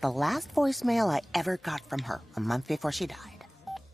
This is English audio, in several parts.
the last voicemail I ever got from her a month before she died.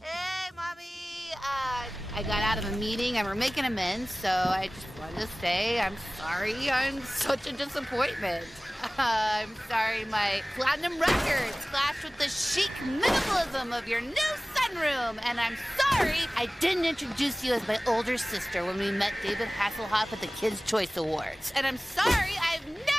Hey, mommy. Uh, I got out of a meeting and we're making amends, so I just wanted to say I'm sorry. I'm such a disappointment. I'm sorry my platinum records clashed with the chic minimalism of your new sunroom. And I'm sorry I didn't introduce you as my older sister when we met David Hasselhoff at the Kids' Choice Awards. And I'm sorry I've never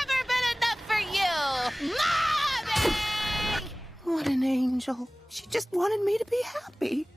angel. She just wanted me to be happy.